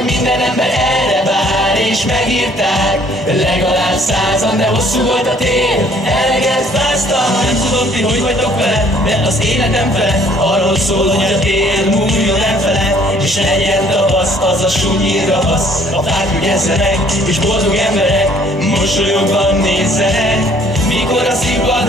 hogy minden ember erre vár És megírták. Legalább százan, de hosszú volt a tél Eleget fáztam Nem tudom ti, hogy vagytok vele De az életem fele Arról szól, hogy a tél múljon elfele És legyen tavasz, az a súnyi ravasz A fák ügyezzenek, és boldog emberek Mosolyogva nézzenek. Mikor a színpadra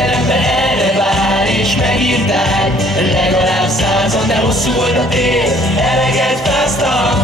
Ember erre vár És megírták. Legalább százan, de hosszú volt a tél Eleget fáztam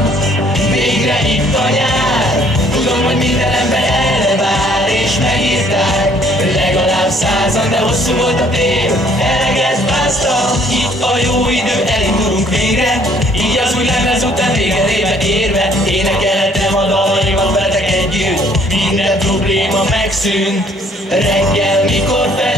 Végre itt a nyár. Tudom, hogy minden ember erre vár És megírták. Legalább százan, de hosszú volt a tél Eleget fáztam Itt a jó idő, elindulunk végre. Így az új lemez után végerébe érve. Énekelhetem a dalaimat veletek együtt. Minden probléma megszűnt. Reggel, mikor felébredek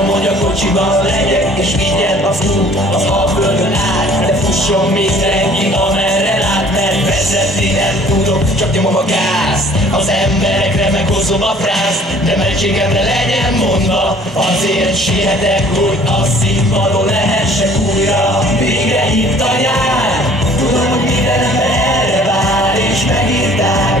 kocsiban legyek És vigyen a fut az alföldön át De fusson mindenki, amerre lát Mert vezetni nem tudok, csak nyomom a gázt. Az emberekre meghozom a frászt De mentségemre legyen mondva Azért sietek, hogy a színpadon lehessek újra. Végre itt a nyár Tudom, hogy minden ember erre vár És megírták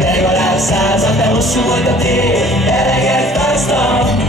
Legalább század, de hosszú volt a tél Eleget fáztam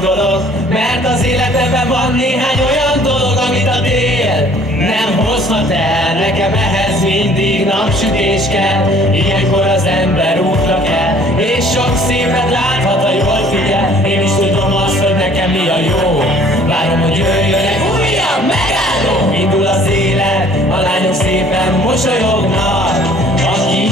gondolok Mert az életemben van néhány olyan dolog Amit a tél nem hozhat el. Nekem ehhez mindig napsütés kell Ilyenkor az ember útra kell. És sok szépet láthat, ha jól figyel. Én is tudom azt, hogy nekem mi a jó. Várom, hogy jöjjön egy újabb megálló. Indul az élet, a lányok szépen mosolyognak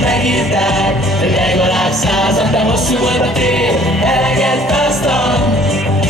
megírták. Legalább század, de hosszú volt a tél Eleget báztam,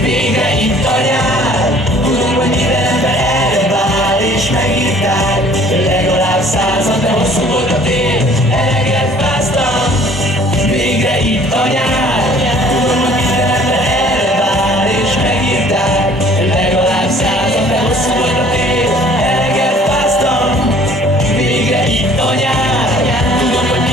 végre itt a nyár. Tudom, hogy minden ember erre vár És megírták. Legalább század, de hosszú volt a tél Eleget báztam, végre itt a nyár.